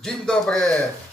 Dzień dobry!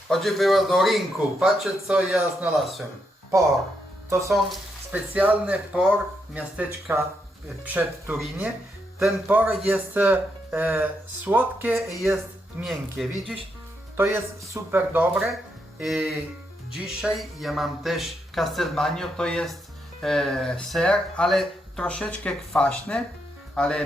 Chodzi było do rynku. Patrzcie co ja znalazłem. Por. To są specjalne por miasteczka e, przed Turynie. Ten por jest e, e, słodkie i jest miękkie. Widzisz? To jest super dobre. I dzisiaj ja mam też Castelmagno, to jest e, ser, ale troszeczkę kwaśny, ale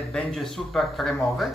będzie super kremowy.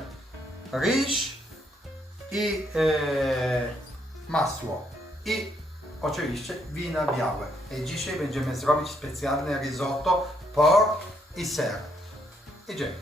Ryż i e, masło i oczywiście wina białe. I dzisiaj będziemy zrobić specjalne risotto, por i ser. Idziemy.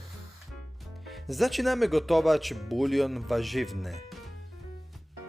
Zaczynamy gotować bulion warzywny.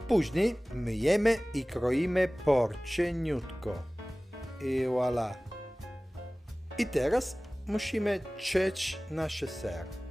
Później myjemy i kroimy por cieniutko. I voilà. I teraz musimy cieć nasz ser.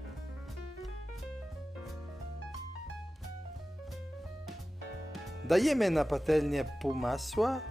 Dajemy na patelnię pół masła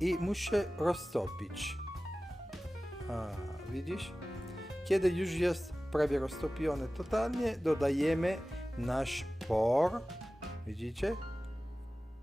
i muszę roztopić. A, widzisz? Kiedy już jest prawie roztopiony totalnie, dodajemy nasz por. Widzicie?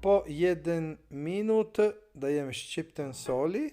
Po 1 minut dajemy szczyptę soli.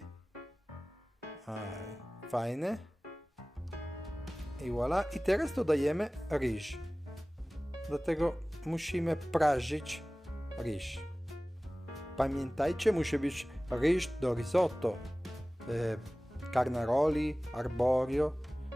A, fajne. I voilà. I teraz dodajemy ryż. Dlatego musimy prażyć ryż. Pamiętajcie, musi być ryż do risotto. E, carnaroli, arborio.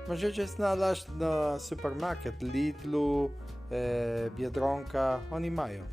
Możecie znaleźć na supermarket Lidlu, e, Biedronka, oni mają.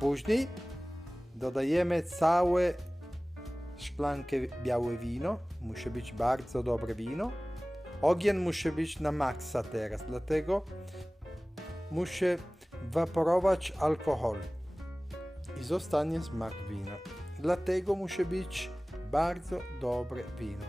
Później dodajemy całe szklankę białe wino. Musi być bardzo dobre wino. Ogień musi być na maksa teraz, dlatego musi waporować alkohol i zostanie smak wina. Dlatego musi być bardzo dobre wino.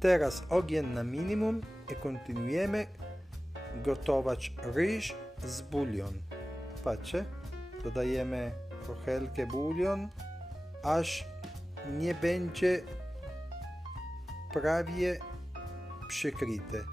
Teraz ogień na minimum i kontynuujemy gotować ryż z bulion. Patrzcie, dodajemy trochę bulion, aż nie będzie prawie przykryty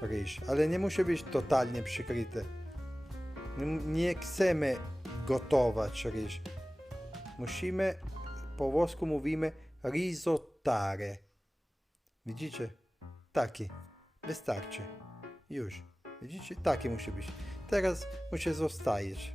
ryż, ale nie musi być totalnie przykryty. Nie, nie chcemy gotować ryż. Musimy, po włosku mówimy risottare. Widzicie? Taki. Wystarczy. Już. Widzicie? Taki musi być. Teraz musi zostać.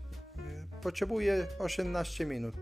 Potrzebuje 18 minut.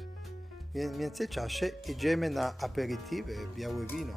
W międzyczasie idziemy na aperitiwy, białe wino.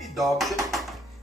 I dobrze.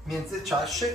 W międzyczasie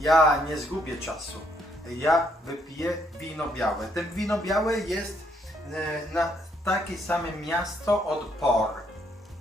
ja nie zgubię czasu. Ja wypiję wino białe. Ten wino białe jest e, na takie same miasto od Por.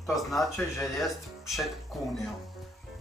To znaczy, że jest przed Cuneo,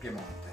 Piemonte.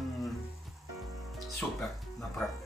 Mm, super, naprawdę.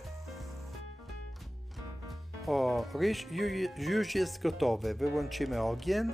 O, ryż ju- już jest gotowy. Wyłączymy ogień.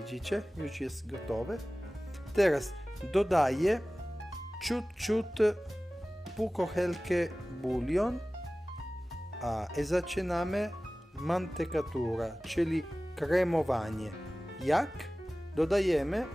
Widzicie? Już jest gotowy. Teraz dodaję ciut, ciut pół bulion. A i zaczynamy mantecatura, czyli kremowanie. Jak? Dodajemy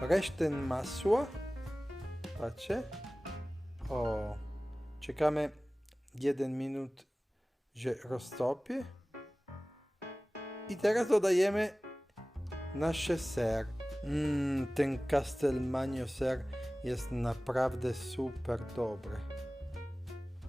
resztę masła. Patrzcie. O, czekamy 1 minut że roztopi. I teraz dodajemy nasz ser. Mm, ten Castelmagno ser jest naprawdę super dobry.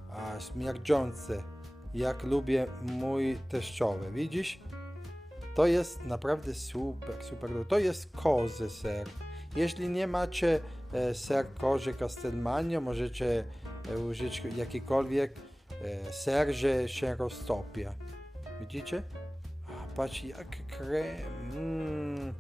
A śmierdzący. Jak lubię mój teściowy. Widzisz? To jest naprawdę super, super dobry. To jest kozy ser. Jeśli nie macie e, ser kozy Castelmagno, możecie e, użyć jakikolwiek e, ser, że się roztopia. Widzicie? Patrz jak krem. Mm.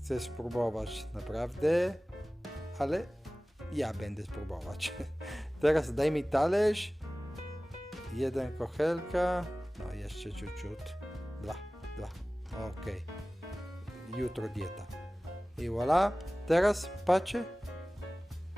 Chcę spróbować naprawdę, ale ja będę spróbować. Teraz daj mi talerz. Jeden kochelka. No jeszcze ciut Dwa, dwa. Okej. Jutro dieta. I voilà. Teraz patrzcie.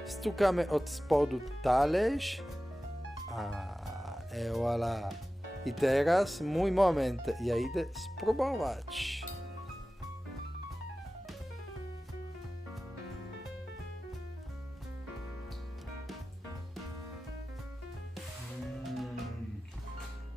Stukamy od spodu talerz. A, e voilà. I teraz mój moment. Ja idę spróbować.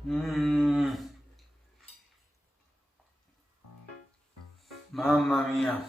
Mm. Mm. Mamma mia.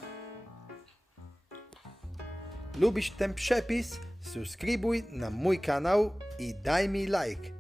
Lubisz ten przepis? Subskrybuj na mój kanał i daj mi like.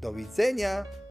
Do widzenia!